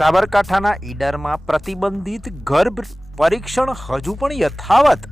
સાબરકાંઠાના ઈડરમાં પ્રતિબંધિત ગર્ભ પરીક્ષણ હજુ પણ યથાવત.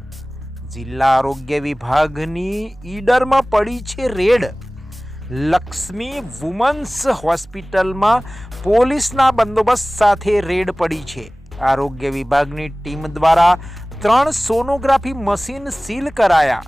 જિલ્લા આરોગ્ય વિભાગની ઈડરમાં પડી છે રેડ. લક્ષ્મી વુમન્સ હોસ્પિટલમાં પોલીસના બંદોબસ્ત સાથે રેડ પડી છે. આરોગ્ય વિભાગની ટીમ દ્વારા ત્રણ સોનોગ્રાફી મશીન સીલ કરાયા.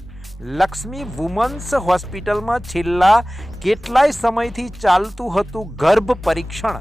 લક્ષ્મી વુમન્સ હોસ્પિટલમાં છેલ્લા કેટલાય સમયથી ચાલતું હતું ગર્ભ પરીક્ષણ.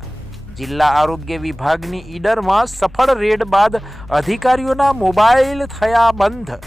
જિલ્લા આરોગ્ય વિભાગની ઈડરમાં સફળ રેડ બાદ અધિકારીઓના મોબાઈલ થયા બંધ.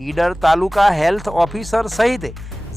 ઈડર તાલુકા હેલ્થ ઓફિસર સહિત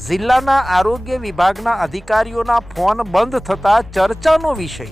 જિલ્લાના આરોગ્ય વિભાગના અધિકારીઓના ફોન બંધ થતા ચર્ચાનો વિષય.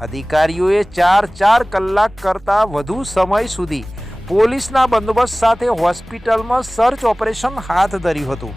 અધિકારીઓએ ચાર ચાર કલાક કરતાં વધુ સમય સુધી પોલીસના બંદોબસ્ત સાથે હોસ્પિટલમાં સર્ચ ઓપરેશન હાથ ધર્યું હતું.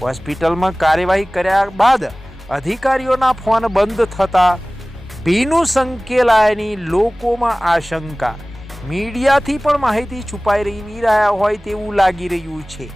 હોસ્પિટલમાં કાર્યવાહી કર્યા બાદ અધિકારીઓના ફોન બંધ થતા ભીનું સંકેલાયની લોકોમાં આશંકા. મીડિયાથી પણ માહિતી છુપાઈ રહી રહ્યા હોય તેવું લાગી રહ્યું છે.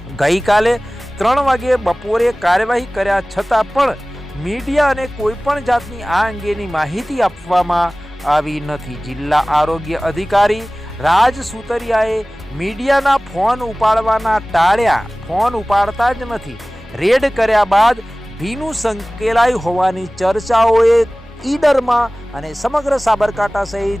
ગઈકાલે ત્રણ વાગે બપોરે કાર્યવાહી કર્યા છતાં પણ મીડિયા અને કોઈ પણ જાતની આ અંગેની માહિતી આપવામાં આવી નથી. જિલ્લા આરોગ્ય અધિકારી રાજ સુતરિયાએ મીડિયાના ફોન ઉપાડવાના ટાળ્યા. ફોન ઉપાડતા જ નથી. રેડ કર્યા બાદ ભીનું સંકેલાયું હોવાની ચર્ચાઓએ ઈડરમાં અને સમગ્ર સાબરકાંઠા સહિત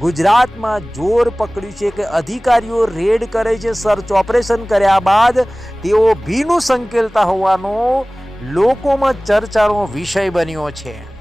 ગુજરાતમાં જોર પકડ્યું છે કે અધિકારીઓ રેડ કરે છે, સર્ચ ઓપરેશન કર્યા બાદ તેઓ ભીનું સંકેલતા હોવાનો લોકોમાં ચર્ચાનો વિષય બન્યો છે.